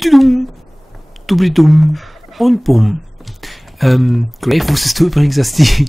Dubidum, dubidum und bumm. Ähm, Grave, wusstest du übrigens, dass die,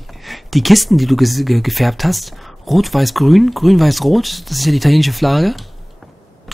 die Kisten, die du ge gefärbt hast, rot, weiß, grün, grün, weiß, rot, das ist ja die italienische Flagge.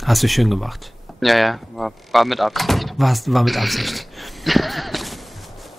Hast du schön gemacht. Ja, ja, war, war mit Absicht. War's, war mit Absicht.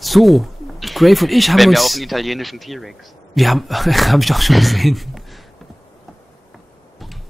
So, Grave und ich haben Wir haben auch uns... einen italienischen T-Rex. Wir haben, habe ich auch schon gesehen.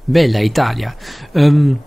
Bella Italia. Ähm,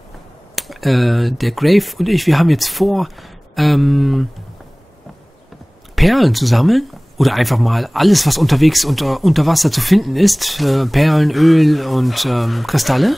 äh, der Grave und ich, wir haben jetzt vor, ähm, Perlen zu sammeln. Oder einfach mal alles, was unterwegs unter, unter Wasser zu finden ist. Äh, Perlen, Öl und ähm, Kristalle.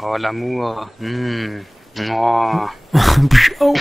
Oh, L'amour. Hm. Oh.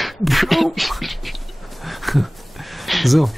So.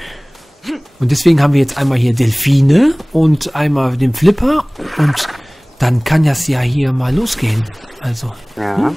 Und deswegen haben wir jetzt einmal hier Delfine und einmal den Flipper und dann kann das ja hier mal losgehen. Also, Ja.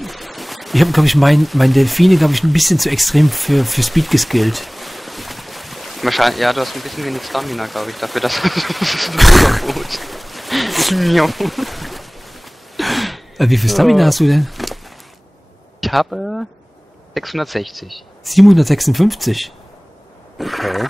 ich habe, glaube ich, mein, mein Delfine, glaube ich, ein bisschen zu extrem für, für Speed geskillt. Wahrscheinlich, ja, du hast ein bisschen wenig Stamina, glaube ich, dafür, dass. Jo. Äh, wie viel Stamina Ja. hast du denn? ich habe 660. 756. Okay.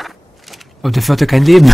Und der hat ja kein Leben.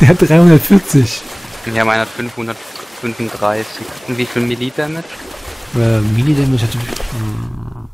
der hat 340. Ja, meiner hat 535. Und wie viel Milli-Damage? Äh, Mini-Damage hatte hm,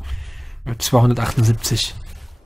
278.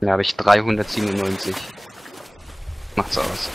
Da habe ich 397. Macht's aus.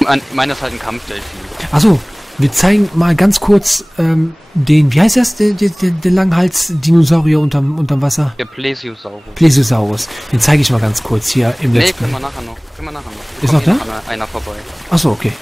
Mein- Meiner ist halt ein Kampfdelfin. Achso, wir zeigen mal ganz kurz ähm, den, wie heißt das, der, der, der, Langhals-Dinosaurier unterm, unterm Wasser? Der Plesiosaurus. Plesiosaurus. Den zeige ich mal ganz kurz hier im Nee, Let's können Play. wir nachher noch. Können wir nachher noch. Ist noch da? Einer, einer vorbei. Achso, okay.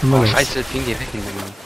Dann Oh, scheiße, Delfin, geh weg, Junge. Hm.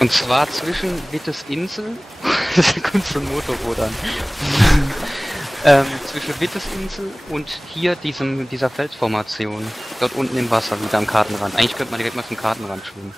Und zwar zwischen Wittes Insel, das kommt ein Motorboot an. ähm, zwischen Wittes Insel und hier diesem, dieser Felsformation. Dort unten im Wasser, wieder am Kartenrand. Eigentlich könnte man direkt mal zum Kartenrand schwimmen.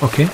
Okay.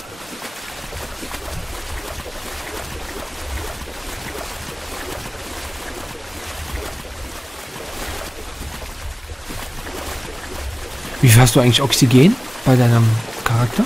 Wie viel hast du eigentlich Oxygen bei deinem Charakter?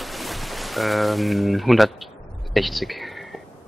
Ähm, 160.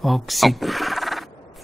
Oxy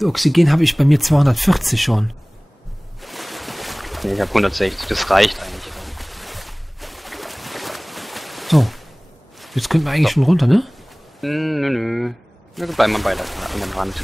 Oxygen habe ich bei mir 240 schon. Nee, ich habe 160, das reicht eigentlich. So. Jetzt könnten wir eigentlich So. schon runter, ne? Hm, Nö, nö. Wir bleiben mal bei der, an dem Rand.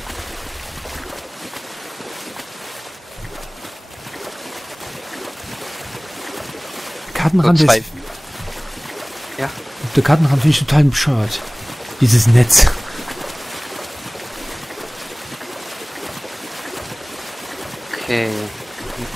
Kartenrand So ist, Ja, der Kartenrand finde ich total bescheuert. Dieses Netz. okay.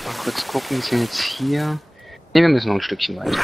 Mal kurz gucken, wir sind jetzt hier. Ne, wir müssen noch ein Stückchen weiter. Das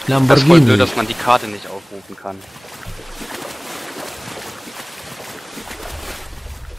ist Lamborghini. blöd, dass man die Karte nicht aufrufen kann.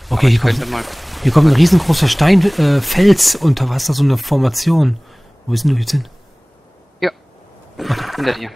okay, hier Ich könnte mal. Hier kommt ein riesengroßer Stein, äh, Fels unter Wasser, so eine Formation. Wo ist denn du jetzt hin? Ja. Hinter dir.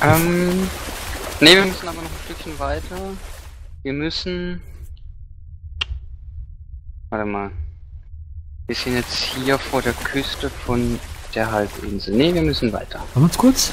Ähm. Ne, wir müssen aber noch ein Stückchen weiter. Wir müssen. Warte mal. Wir sind jetzt hier vor der Küste von der Halbinsel. Ne, wir müssen weiter. Wollen wir uns kurz?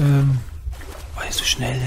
Ähm, war hier so schnell.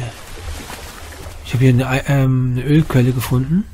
Ich habe hier eine, Ei- ähm, eine Ölquelle gefunden.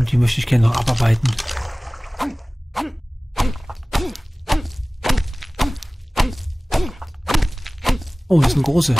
Und die möchte ich gerne noch abarbeiten. Oh, das ist eine große.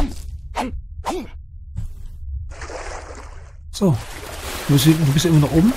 So. Du bist, du bist immer noch oben?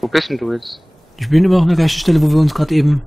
Wo bist denn du jetzt? Ich bin immer noch an der gleichen Stelle, wo wir uns gerade eben.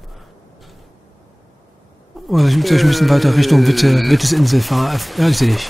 Oder ich soll ich ein bisschen weiter Richtung Witte, Wittes Insel fahren? Ja, ich sehe dich.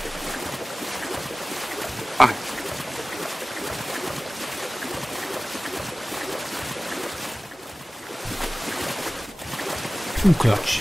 Hm, Klatsch.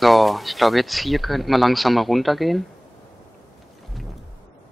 so. Ich glaube, jetzt hier könnten wir langsam mal runtergehen.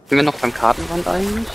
Sind wir noch beim Kartenrand eigentlich?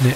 Nee.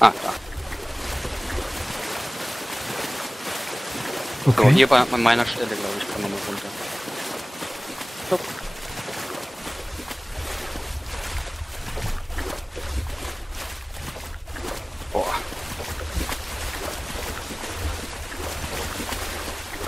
Ah, da. So, Okay. hier bei, an meiner Stelle, glaube ich, kann man mal runter. Stopp.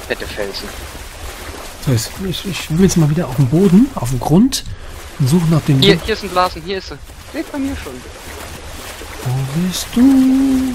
Fette Felsen. So, jetzt, ich, ich schwimme jetzt mal wieder auf dem Boden, auf dem Grund und suche nach dem... Hier, hier sind Blasen, hier ist sie. Steht bei mir schon. Wo bist du?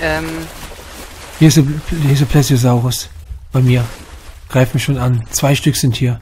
Ähm, Hier ist ein, hier ist ein Plesiosaurus. Bei mir. Greif mich schon an. Zwei Stück sind hier.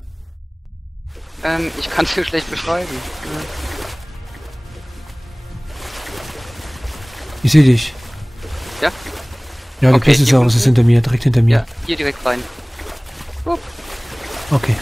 ähm, ich kann es hier schlecht beschreiben. Ich sehe dich. Ja? Ja, der Okay, Plesiosaurus hier ist hinter mir, direkt hinter mir. Ja, hier direkt rein. Upp. Okay.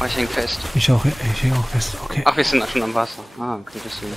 Oh, ich häng fest. Ich auch, ich hänge auch fest. Okay. Ach, wir sind schon am Wasser. Ah, okay, deswegen.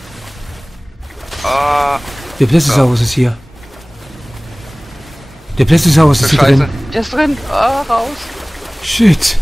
Ah, Der Plesiosaurus ist hier. Der Plesiosaurus ist hier Scheiße. drin. Der ist drin. Ah, raus. Shit.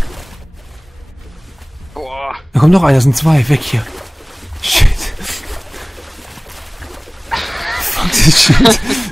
Boah. Da kommt noch einer, das sind zwei. Weg hier. Shit.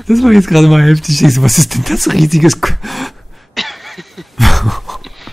Das war jetzt gerade mal heftig. Ich so, was ist denn das riesiges... K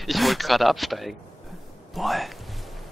Ich wollte gerade absteigen. Boah.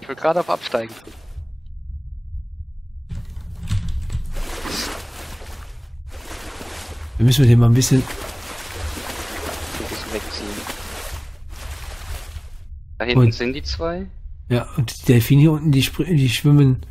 Ich wollte gerade auf Absteigen drücken. Wir müssen mit dem mal ein bisschen... Ein bisschen wegziehen. Da hinten Und- sind die zwei. Ja, und die Delfine hier unten, die, die schwimmen...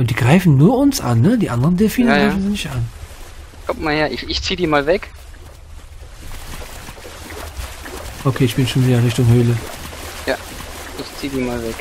Und die greifen nur uns an, ne? Die anderen Delfine Ja, ja. greifen sie nicht an. Kommt mal her, ich, ich zieh die mal weg. Okay, ich bin schon wieder Richtung Höhle. Ja, ich zieh die mal weg.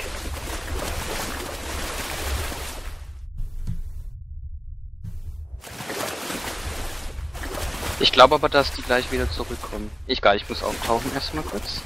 Ich glaube aber, dass die gleich wieder zurückkommen. Egal, ich muss auftauchen erstmal kurz.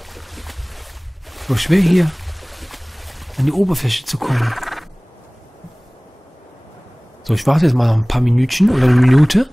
So schwer hier an die Oberfläche zu kommen. So, ich warte jetzt mal noch ein paar Minütchen oder eine Minute.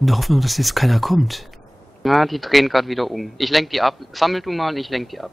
In der Hoffnung, dass jetzt keiner kommt. Ja, die drehen gerade wieder um. Ich lenk die ab. Sammel du mal, ich lenk die ab.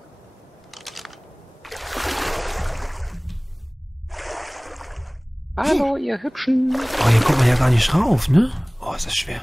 Hallo, ihr Hübschen. Oh, hier kommt man ja gar nicht rauf, ne? Oh, ist das schwer.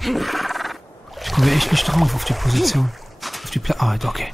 Ich komme echt nicht drauf auf die Position. Auf die Pla Ah, okay.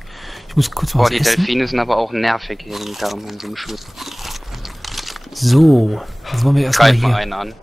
Ich muss kurz Boah, was die essen. Delfine sind aber auch nervig hier in Darm in so einem Schluss. So, jetzt wollen wir erstmal Greif mal hier. einen an.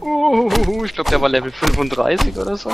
Oh, ich glaube, der war Level 35 oder so.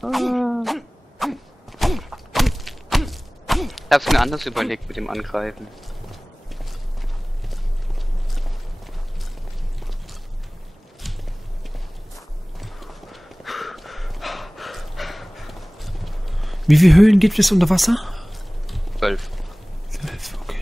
Ah. Ich hab's mir anders überlegt mit dem Angreifen. Wie viele Höhlen gibt es unter Wasser? 12. Zwölf, okay.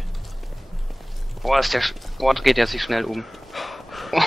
Boah, ist der, boah, dreht er sich schnell um.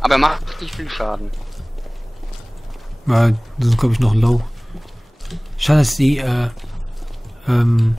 Aber er macht richtig viel Schaden. Ja, das sind, glaube ich, noch low. Schade, dass die, äh, ähm,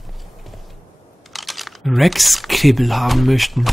Rex-Kibbel haben möchten.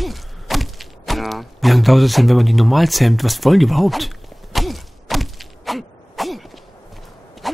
Ja. Wie lange dauert das denn, wenn man die normal zähmt? Was wollen die überhaupt?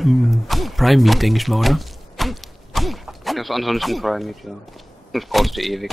Hm, Prime Meat, denke ich mal, oder? Das ist ansonsten Primate, ja. Das brauchst du ewig.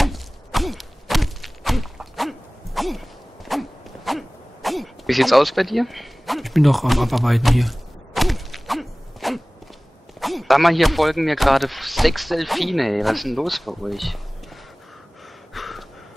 Wie sieht's aus bei dir? Ich bin noch am Abarbeiten hier. Sag mal, hier folgen mir gerade sechs Delfine, ey. Was ist denn los bei euch?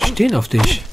Stehen auf dich.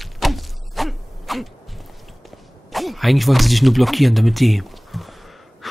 Eigentlich wollen sie dich nur blockieren, damit die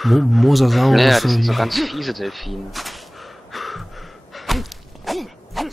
Mo Mosasaurus... Naja, das sind so ganz fiese Delfine.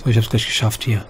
so, ich hab's gleich geschafft hier.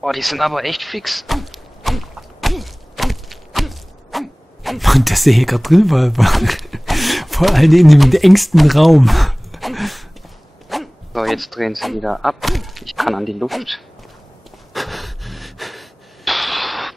Oh, die sind aber echt fix. Und dass der hier gerade drin war, war vor allem in dem engsten Raum. So, jetzt drehen sie wieder ab. Ich kann an die Luft.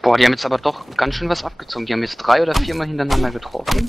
Boah, die haben jetzt aber doch ganz schön was abgezogen. Die haben jetzt drei oder viermal hintereinander getroffen.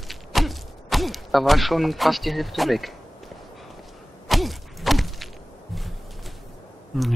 Da war schon fast die Hälfte weg.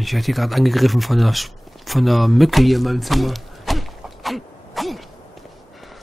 Ich werde hier gerade angegriffen von der, von der Mücke hier in meinem Zimmer.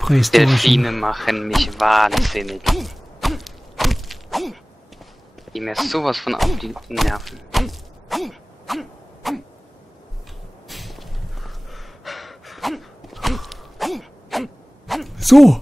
Delfine machen mich wahnsinnig. Die mir sowas von auf die Nerven. So.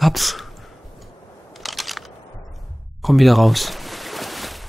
Hab's. Komm wieder raus.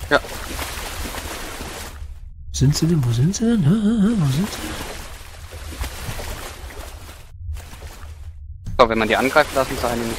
Ja. Sind sie denn? Wo sind sie denn? Wo sind sie? So, wenn man die angreift, lassen sie einen in Ruhe.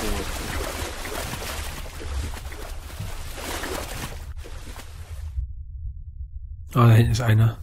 Ah, da hinten ist einer.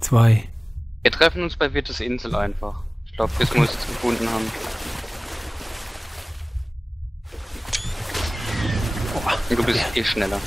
Zwei. Wir treffen uns bei Wirtes Insel einfach. Ich glaube, wir uns jetzt gefunden haben. Du bist eh schneller.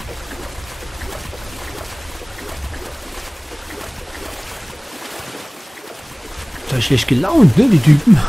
Da schlecht gelaunt, ne, die Typen.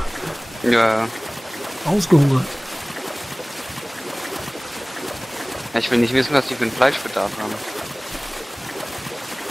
Ja, Ausgehungert. ich will nicht wissen, was die für einen Fleischbedarf haben.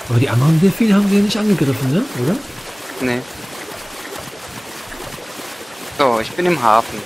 Aber die anderen Delfine haben wir nicht angegriffen, ne? Oder? Nee. So, ich bin im Hafen.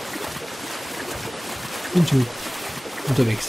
Bin schon unterwegs.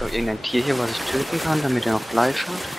So, irgendein Tier hier, was ich töten kann, damit er noch Fleisch hat.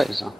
Da ist er.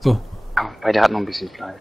So, bei der hat noch ein bisschen Fleisch.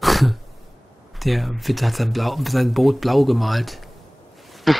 der Witter hat sein, Blau, sein Boot blau gemalt.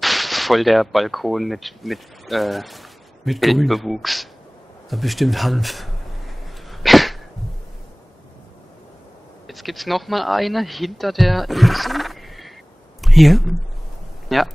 Voll der Balkon mit, mit äh, Mit. Wildbewuchs. Da bestimmt Hanf. Jetzt gibt's noch mal eine hinter der Insel. Hier? Ja.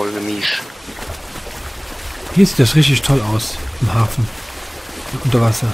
Voll gemischt. Hier sieht das richtig toll aus. Im Hafen. Unter Wasser.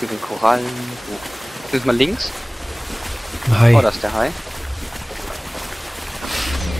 Mit den Korallen. Ja. Sind wir links? Ein Hai. Oh, da ist der Hai.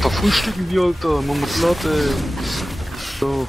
Verfrühstücken wir, Alter. Mama Platte. Doch.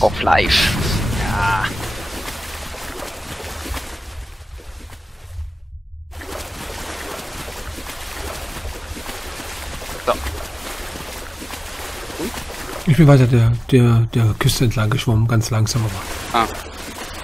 Auch Fleisch. Ja. Ich bin weiter der, der, der Küste entlang geschwommen, ganz langsam aber. Ah.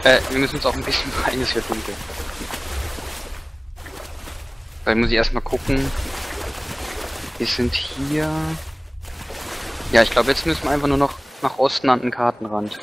Äh, wir müssen uns auch ein bisschen beeilen, es wird dunkel. Dann muss ich erstmal gucken. Wir sind hier. Ja, ich glaube, jetzt müssen wir einfach nur noch nach Osten an den Kartenrand.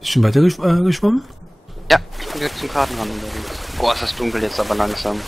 Ist schon weiter gesch äh, geschwommen? Ja, ich bin jetzt zum Kartenrand unterwegs. Boah, ist das dunkel jetzt aber langsam.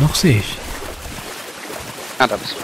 Noch sehe ich. Ah, da bist du.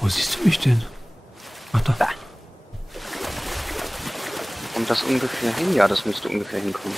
Wo siehst du mich denn? Ach da. Da. Kommt das ungefähr hin? Ja, das müsste ungefähr hinkommen.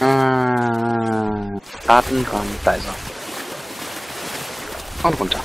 Ah, Kartenrand, da ist er. Und runter.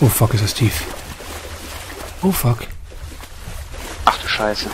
Oh fuck, ist das tief. Oh fuck. Ach du Scheiße.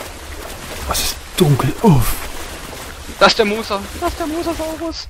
Was ist dunkel? Oh. Das ist der Moser. Das ist der Mosasaurus.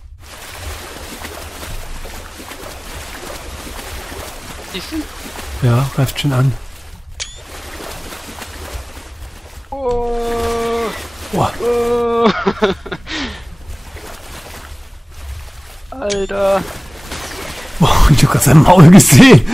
Siehst du? Ja, greift schon an. Oh, Boah. oh. Alter. Boah, ich hab grad sein Maul gesehen.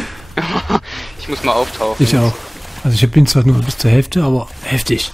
Ich muss mal auftauchen. Ich auch. Also ich bin zwar nur bis zur Hälfte, aber heftig.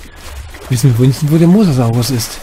Wissen wir wenigstens, wo der Mosasaurus ist.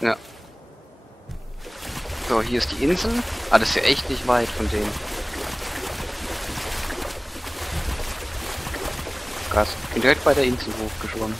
Ja. So, hier ist die Insel. Ah, das ist ja echt nicht weit von denen. Krass. Bin direkt bei der Insel hochgeschwommen.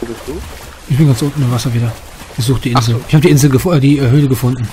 Wo bist du? Ich bin ganz unten im Wasser wieder. Ich suche die Insel. so. Ich habe die Insel gefo- äh, die äh, Höhle gefunden.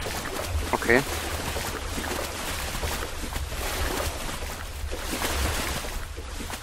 Okay.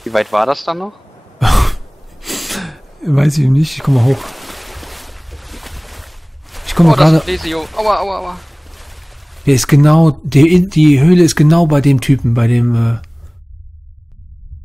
Wie weit war das dann noch? Weiß ich nicht. Ich komme mal hoch. Ich komme Oh, gerade. Aua, aua, aua. Der ist genau. Die, die Höhle ist genau bei dem Typen, bei dem. Äh,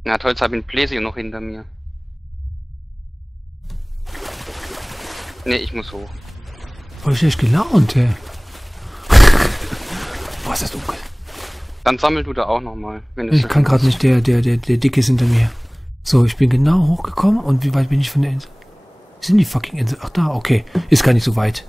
Na toll, jetzt habe ich ein Plesio noch hinter mir. Ne, ich muss hoch. voll schlecht gelaunt, ey. Boah, ist das dunkel. Dann sammel du da auch nochmal. Ich kann gerade nicht. Der, der, der, der Dicke ist hinter mir. So, ich bin genau hochgekommen. Und wie weit bin ich von der Insel? Sind die fucking Insel? Ach da, okay. Ist gar nicht so weit.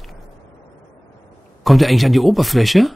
Kommt er eigentlich an die Oberfläche?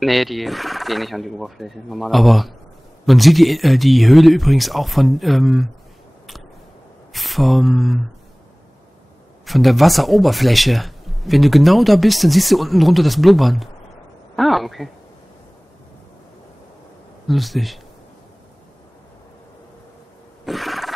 Nee, die gehen nicht an die Oberfläche. Normalerweise. Aber man sieht die, äh, die Höhle übrigens auch von ähm, vom von der Wasseroberfläche. Wenn du genau da bist, dann siehst du unten drunter das Blubbern. Ah, okay. Lustig.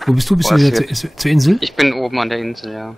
Wo bist du? Bist Boah, du wieder wird- zur, Insel? Ich bin oben an der Insel, ja.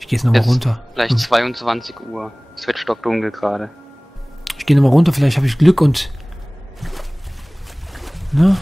Ich gehe jetzt nochmal runter. Gleich 22 Uhr. Es wird stockdunkel gerade. Ich gehe nochmal runter, vielleicht habe ich Glück und... Na?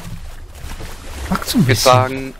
Wachs so ein Wir bisschen. sagen,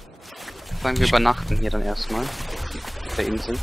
sagen wir übernachten hier dann erstmal. Auf der Insel.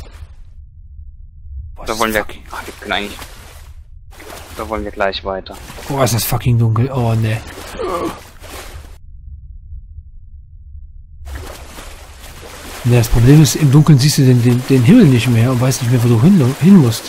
Boah, Da wollen wir. Ach, wir können eigentlich. Da wollen wir gleich weiter. Boah, ist das fucking dunkel. Oh, ne. Ne, das Problem ist, im Dunkeln siehst du den, den, den Himmel nicht mehr und weißt nicht mehr, wo du hin, hin musst.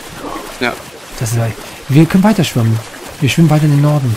Ja. Das ist halt, wir können weiter schwimmen. Wir schwimmen weiter in den Norden.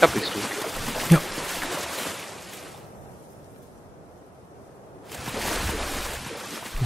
Da bist du. Ja.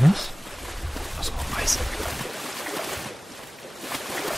Was? Achso, weiß.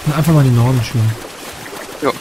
Und einfach mal in den Norden schwimmen. Ja.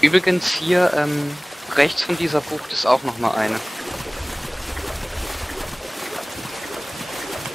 Übrigens hier ähm, rechts von dieser Bucht ist auch noch mal eine.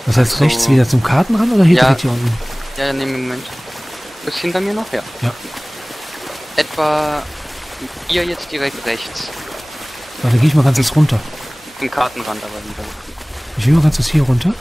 Das heißt So. rechts wieder zum Kartenrand oder hier Ja. direkt hier unten? Ja, ja, nee, Moment. Ist hinter mir noch? Ja. Ja. Etwa hier jetzt direkt rechts. Warte, gehe ich mal ganz kurz runter. Im Kartenrand aber wieder. Ich will mal ganz kurz hier runter.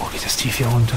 Oh, geht das tief hier runter.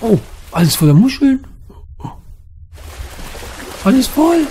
Oh, alles voller Muscheln. Alles voll.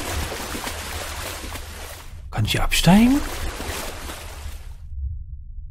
Kann ich absteigen?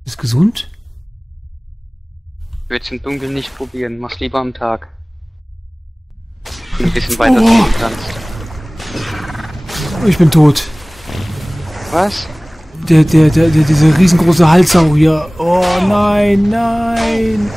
Ist gesund? Ich würde es im Dunkeln nicht probieren. Mach's lieber am Tag. Wenn du ein bisschen weiter Oh. kannst. Ich bin tot. Was? Der, der, der, der, diese riesengroße Halsau hier. Oh nein, nein.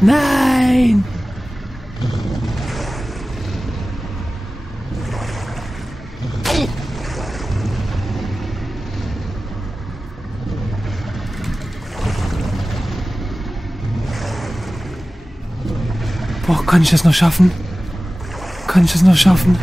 Nein. Boah, kann ich das noch schaffen? Kann ich das noch schaffen?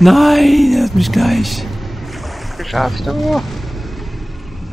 Nein, er hat mich gleich. Geschafft. Oh.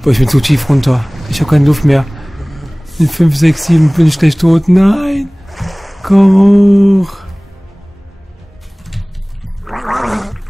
Boah, ich bin zu tief runter. Ich habe keine Luft mehr. In 5, 6, 7 bin ich gleich tot. Nein. Komm hoch.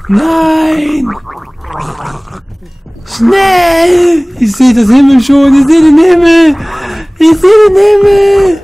Nein. Schnell. Ich sehe das Himmel schon. Ich sehe den Himmel. Ich sehe den Himmel.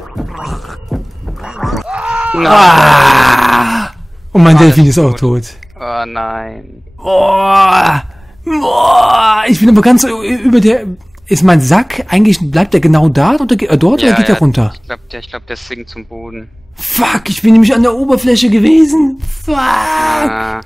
Nein. Und mein Alles Delfin ist auch tot. Oh nein. Boah, boah, ich bin aber ganz über der. Ist mein Sack eigentlich bleibt der genau da oder ge- äh, dort oder geht der runter? Ich glaube, der, ich glaub, der sinkt zum Boden. Fuck, ich bin nämlich an der Oberfläche gewesen. Fuck. Ah.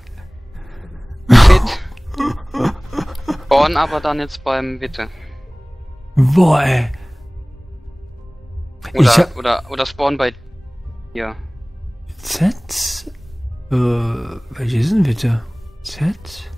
Shit. Born aber dann jetzt beim Witte. Boah, ey. Oder, hab- oder, oder Spawn bei hier. Z. Äh, welche ist denn bitte? Z.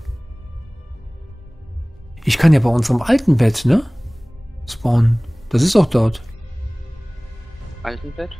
Ich kann ja bei unserem alten Bett, ne? Spawnen. Das ist auch dort. Alten Bett?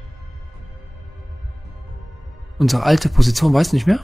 Unsere alte Position, weiß nicht mehr?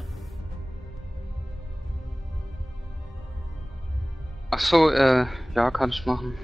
Ach so, äh, ja, kann ich machen.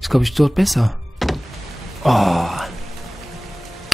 Ist, glaube ich, dort besser. Oh.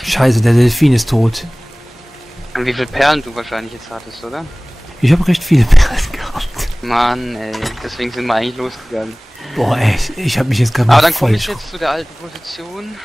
Scheiße, der Delfin ist tot. Und wie viele Perlen du wahrscheinlich jetzt hattest, oder? Ich habe recht viele Perlen gehabt. Mann, ey, deswegen sind wir eigentlich losgegangen. Boah, ey, ich, ich habe mich jetzt gerade Aber mal dann komme ich jetzt zu der alten Position.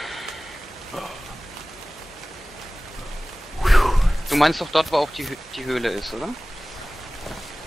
Du meinst doch dort, wo auch die, die Höhle ist, oder?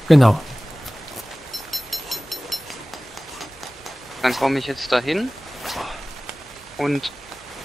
Genau. Dann komme ich jetzt dahin. Und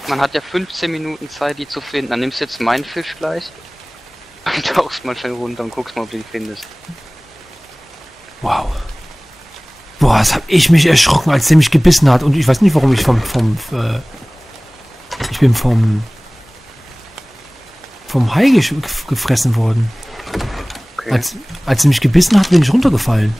man hat ja 15 Minuten Zeit, die zu finden. Dann nimmst du jetzt meinen Fisch gleich. Und tauchst mal schnell runter und guckst mal, ob du ihn findest. Wow. Boah, das hab ich mich erschrocken, als der mich gebissen hat. Und ich weiß nicht, warum ich vom... vom äh, ich bin vom... vom Hai gefressen worden. Okay. Als, als sie mich gebissen hat, bin ich runtergefallen.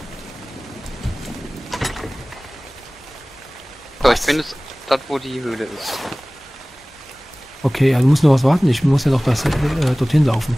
So, ich bin jetzt dort, wo die Höhle ist. Okay, ja, du musst nur was warten. Ich muss ja noch das, äh, dorthin laufen.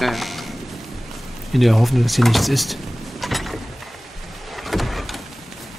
Ja. In der Hoffnung, dass hier nichts ist.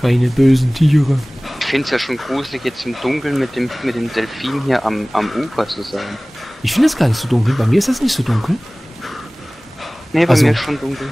Keine bösen Tiere. Ich finde es ja schon gruselig, jetzt im Dunkeln mit dem, mit dem Delfin hier am, am Ufer zu sein. Ich finde es gar nicht so dunkel. Bei mir ist das nicht so dunkel. Nee, bei Also- mir ist schon dunkel.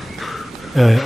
Äh, äh,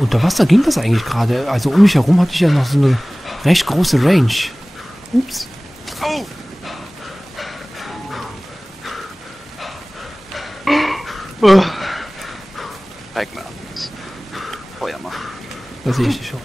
unter Wasser ging das eigentlich gerade. Also um mich herum hatte ich ja noch so eine recht große Range. Ups. Zeig mir ab. Feuer machen. Da sehe ich dich schon.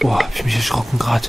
Boah, hab ich mich erschrocken gerade.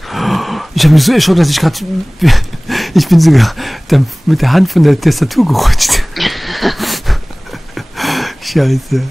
Ich habe mich so erschrocken, dass ich gerade... Ich bin sogar dann mit der Hand von der Tastatur gerutscht. Scheiße.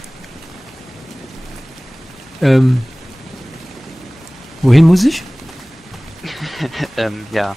Ähm... Wohin muss ich? Ähm, ja.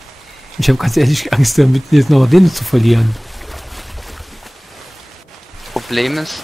Ich habe ganz ehrlich Angst damit, jetzt noch den zu verlieren. Problem ist,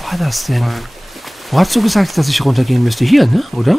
Wo war das denn? Wo hast du gesagt, dass ich runtergehen müsste? Hier, ne? Oder?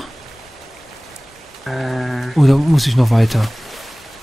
Oder muss ich noch weiter?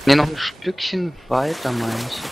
ne, noch ein Stückchen weiter, meine ich.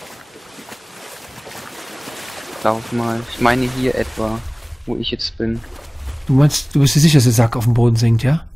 Lauf mal. Ich meine hier etwa, wo ich jetzt bin. Du meinst, du bist dir sicher, dass der Sack auf den Boden sinkt, ja?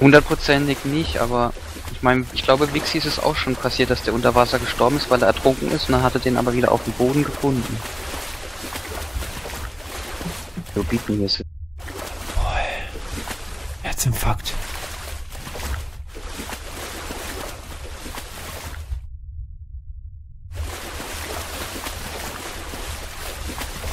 Hundertprozentig nicht, aber ich meine, ich glaube, Wixi ist es auch schon passiert, dass der unter Wasser gestorben ist, weil er ertrunken ist und dann hat er den aber wieder auf dem Boden gefunden. So bieten wir es. Herzinfarkt.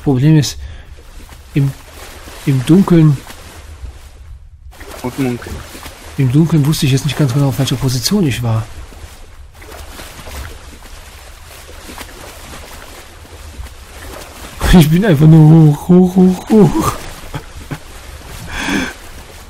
Das Problem ist, im, im Dunkeln, Und munkeln. im Dunkeln wusste ich jetzt nicht ganz genau, auf welcher Position ich war. Ich bin einfach nur hoch, hoch, hoch, hoch.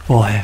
Boah, ey.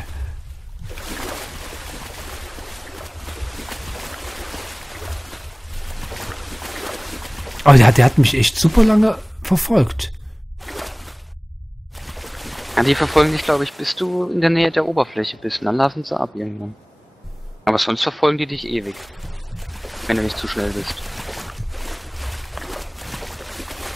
Aber der, hat- der hat mich echt super lange verfolgt. Ja, die verfolgen dich, glaube ich, bis du in der Nähe der Oberfläche bist. Und dann lassen sie ab irgendwann. Aber sonst verfolgen die dich ewig. Wenn du nicht zu schnell bist.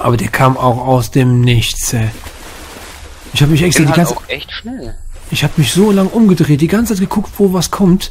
Aber der kam auch aus dem Nichts. ey. Ich habe mich Ich extra die halt ganze auch echt schnell. Ich habe mich so lang umgedreht, die ganze Zeit geguckt, wo was kommt.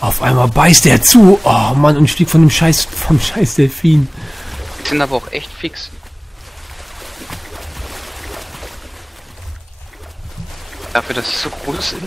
Auf einmal beißt er zu. Oh Mann, und ich flieg von dem Scheiß, vom Scheiß Delfin. Die sind aber auch echt fix. Dafür, dass sie so groß sind.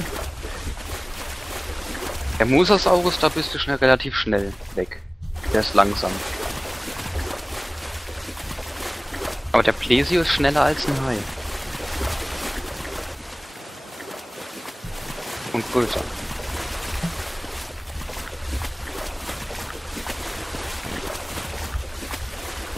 Der Mosasaurus, da bist du schnell relativ schnell weg. Der ist langsam. Aber der Plesio ist schneller als ein Hai. Und größer.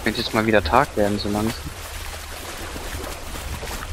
Könnte jetzt mal wieder Tag werden, so langsam.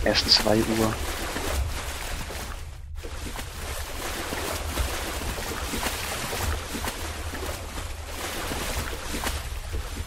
Erst 2 Uhr.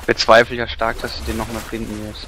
Bezweifle ja stark, dass du den nochmal finden wirst.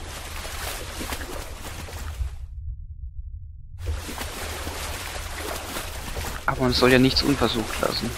Man soll ja nichts unversucht lassen.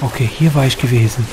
Okay, hier war ich gewesen.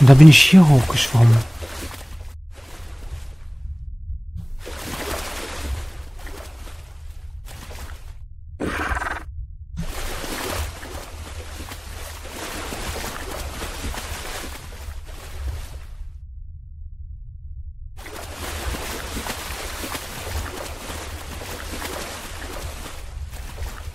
Und da bin ich hier hochgeschwommen.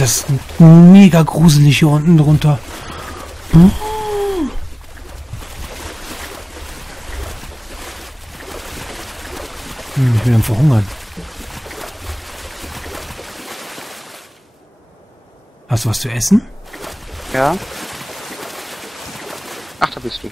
Boah, ist das mega gruselig hier unten drunter. Hm. Hm, ich bin am Verhungern. Hast du was zu essen? Ja. Ach, da bist du.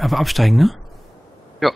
Einfach absteigen, ne? Ja.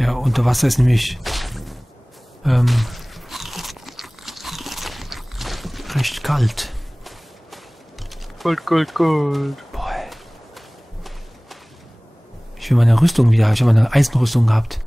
Ja, unter Wasser ist nämlich ähm, recht kalt. Gold, Gold, Gold. Boah. Ich will meine Rüstung wieder. Ich habe meine Eisenrüstung gehabt.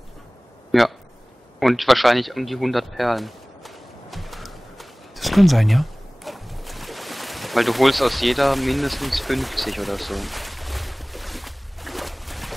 Ja. Und wahrscheinlich um die 100 Perlen. Das kann sein, ja. Weil du holst aus jeder mindestens 50 oder so.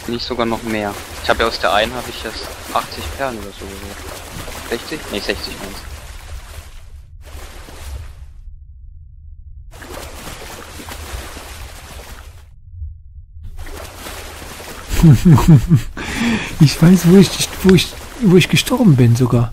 Nicht sogar noch mehr. Ich habe ja aus der einen habe ich jetzt 80 Perlen oder so geholt. 60? Nee, 60 meinst ich weiß, wo ich, wo ich, wo ich gestorben bin sogar.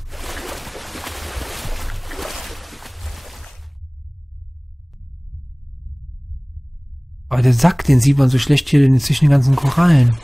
Aber der Sack, den sieht man so schlecht hier zwischen den ganzen Korallen.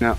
Ja.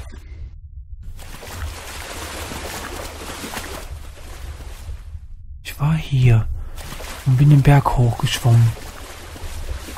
Ich war hier und bin den Berg hochgeschwommen.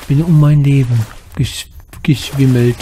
Bin um mein Leben gesch geschwimmelt.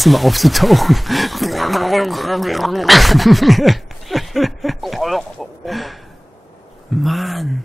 Ich vergesse immer aufzutauchen. Mann.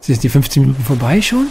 Sind jetzt die 15 Minuten vorbei schon?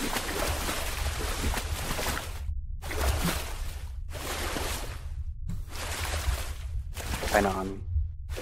Keine Ahnung.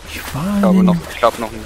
Ich war Ich glaube noch, ich glaube noch nicht.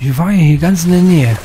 Ich war hier ganz in der Nähe.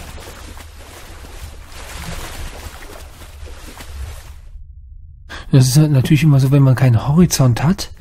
Das ist halt natürlich immer so, wenn man keinen Horizont hat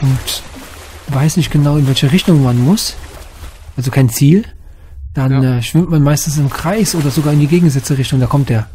und weiß nicht genau, in welche Richtung man muss, also kein Ziel, dann Ja. äh, schwimmt man meistens im Kreis oder sogar in die gegensätzliche Richtung. Da kommt der.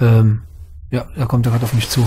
Ähm, ja, da kommt er gerade auf mich zu.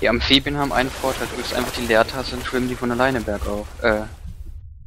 Die Amphibien haben einen Vorteil, du drückst einfach die Leertaste und schwimmen die von alleine bergauf. Äh,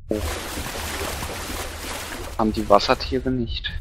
hoch. Haben die Wassertiere nicht.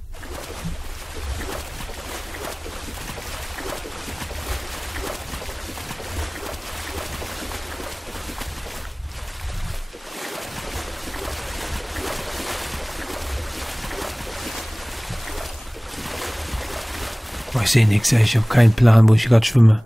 Boah, ich sehe nichts. Ich habe keinen Plan, wo ich gerade schwimme.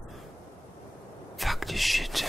Fuck die Shit.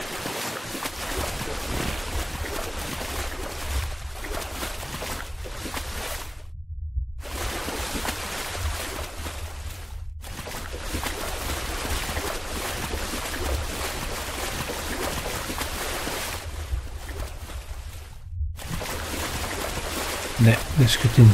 Ne, das kriegt den,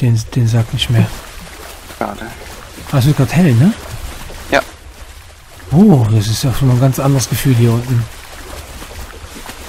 den, den Sack nicht mehr. Schade. Es wird gerade hell, ne? Ja. Oh, das ist ja schon mal ein ganz anderes Gefühl hier unten.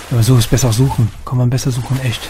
Aber so ist besser suchen. Kann man besser suchen, echt.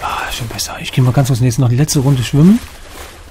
Ah, schon besser. Ich gehe mal ganz kurz jetzt noch die letzte Runde schwimmen.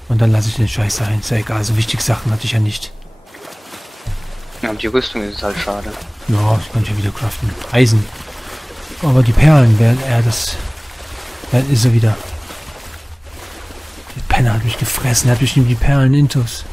Und dann lasse ich den Scheiß sein. Ist ja egal, so wichtige Sachen hatte ich ja nicht. Ja, und die Rüstung ist halt schade. Ja, das kann ich ja wieder craften. Eisen. Aber die Perlen werden er das. Dann ist er wieder. Penner hat mich gefressen, hat bestimmt die Perlen intus.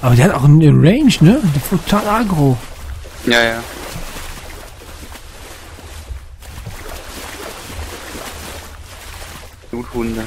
Aber der hat auch eine Range, ne? Der ist total aggro. Ja, ja. Bluthunde.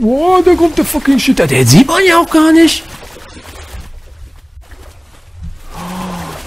Boah, da kommt der fucking Shit. Den sieht man ja auch gar nicht.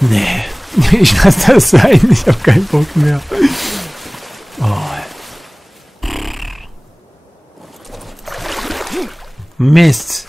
Nee. Ich lasse das sein. Ich habe keinen Bock mehr. Oh. Mist.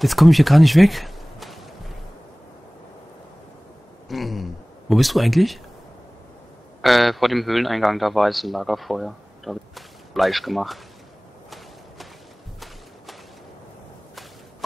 Jetzt komme ich hier gar nicht weg. Wo bist du eigentlich? Äh, vor dem Höhleneingang, da war jetzt ein Lagerfeuer. Da hab ich Fleisch gemacht.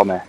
Komme.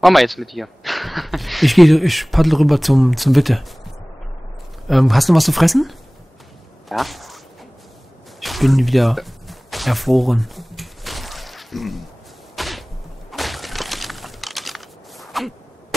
Machen wir jetzt mit dir. Ich gehe, ich paddel rüber zum, zum Witte. Ähm, hast du was zu fressen? Ja? Ich bin wieder erfroren.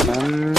Ähm,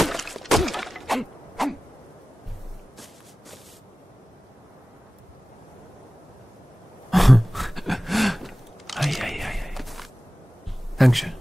Dankeschön.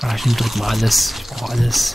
Ah, ich nehm direkt mal alles. Ich brauche alles.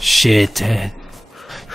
Shit, ey.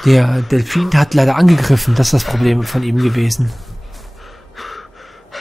Der Delfin hat leider angegriffen. Das ist das Problem von ihm gewesen.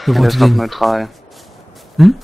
Wir der ist auf den, neutral. Hm?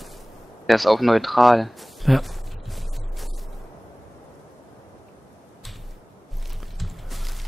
Der ist auf neutral. ja.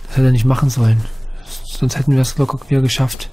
Das hätte er nicht machen sollen. Sonst hätten wir es locker wieder geschafft.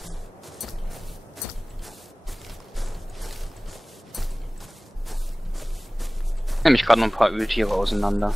Nehme ich gerade noch ein paar Öltiere auseinander.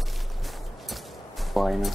Beine.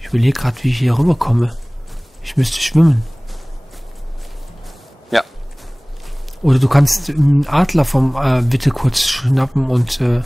Ich überlege gerade, wie ich hier rüberkomme. Ich müsste schwimmen. Ja. Oder du kannst einen Adler vom äh, Witte kurz schnappen und äh,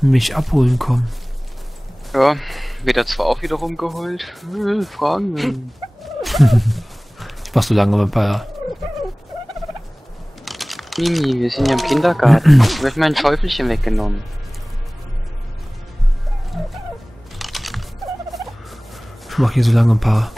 mich abholen kommen. Ja, wird er zwar auch wieder rumgeholt. Äh, Fragen. Ich mach so lange mal bei. Mimi, wir sind ja im Kindergarten. Du hast mein Schäufelchen weggenommen. Ich mach hier so lange ein paar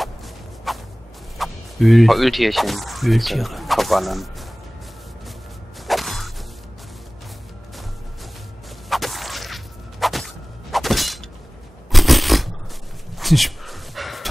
Öl, Ein paar Öltierchen. Öltiere. Verballern.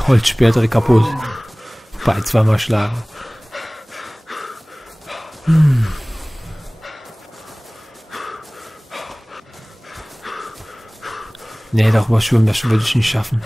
Holzspeer direkt kaputt. Bei zweimal schlagen. Hm. Nee, darüber schwimmen, das würde ich nicht schaffen.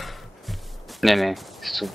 Nee, nee, ist zu.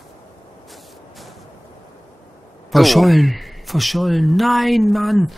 Verschollen. Verschollen. Nein, Mann.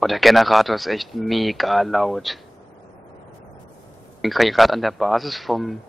Oh, der Generator ist echt mega laut. Ich bin gerade an der Basis vom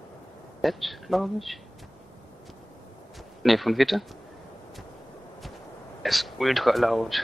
Bett, glaube ich. Ne, von Witte. Er ist ultra laut.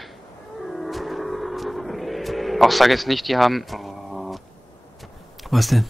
Auch sag jetzt nicht, die haben, oh, Was denn?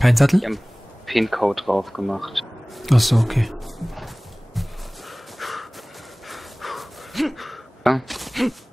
Kein Sattel? die haben Pin-Code drauf gemacht. Ach so, okay. Ja?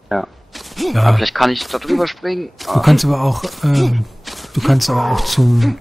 Ja. Aber Ja, vielleicht kann ich da drüber springen. du Ah, kannst aber auch, ähm, du kannst aber auch zum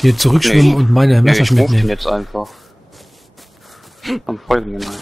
hier zurückschwimmen Nee. und meine nee, ich ruf den mitnehmen. jetzt einfach. Komm, folge mir mal.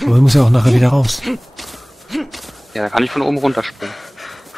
Aber du musst ja auch nachher wieder raus. Ja, da kann ich von oben runterspringen.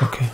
Okay.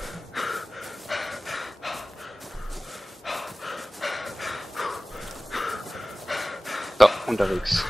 So, unterwegs.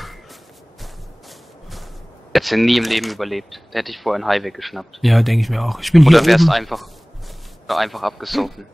Hätte nie im Leben überlebt. Da hätte ich vorher einen Hai weggeschnappt. Ja, denke ich mir auch. Ich bin hier Oder wär's oben, einfach, einfach abgesoffen.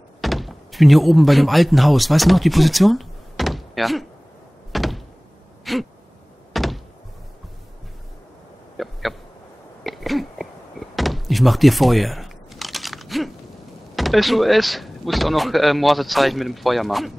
Ich bin hier oben bei dem alten Haus. Weißt du noch die Position? Ja. Ja, ja. Ich mach dir Feuer. SOS. Musst auch noch äh, Morsezeichen mit dem Feuer machen.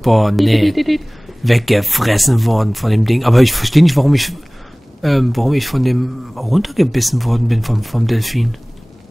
Boah, nee. Weggefressen worden von dem Ding. Aber ich verstehe nicht, warum ich, ähm, warum ich von dem runtergebissen worden bin vom, vom Delfin.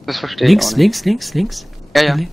Das verstehe Links, ich nicht. links, links, links. Ja, ja. Link-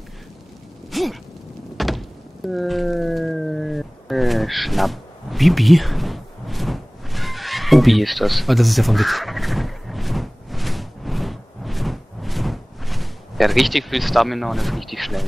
Äh, Schnapp. Bibi? Ubi ist das. Oh, das ist ja von Witz. Der hat richtig viel Stamina und ist richtig schnell.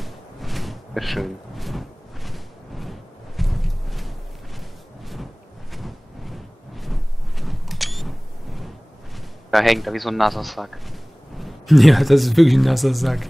Dankeschön. Da hängt er wie so ein nasser Sack. Ja, das ist wirklich ein nasser Sack.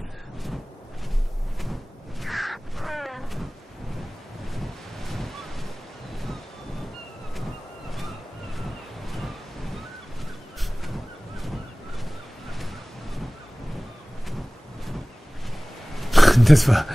Das war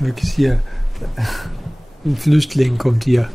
wirklich hier. Ein Flüchtling kommt hier.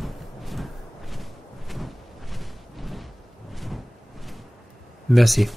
Merci.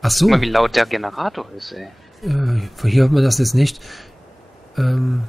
Ach so. Guck mal, wie laut der Generator ist, ey. Äh, von hier hört man das jetzt nicht. Ähm.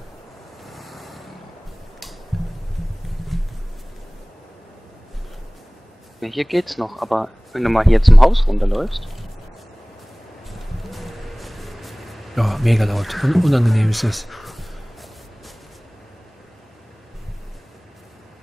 Ja, hier geht's noch, aber wenn du mal hier zum Haus runterläufst. Ja, mega laut. Un unangenehm ist das.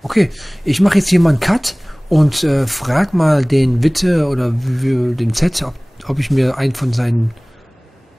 Okay, ich mache jetzt hier mal einen Cut und äh, frag mal den Witte oder den Z, ob, ob ich mir einen von seinen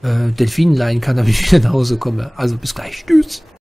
äh, Delfinen leihen kann, damit ich wieder nach Hause komme. Also bis gleich. Tschüss.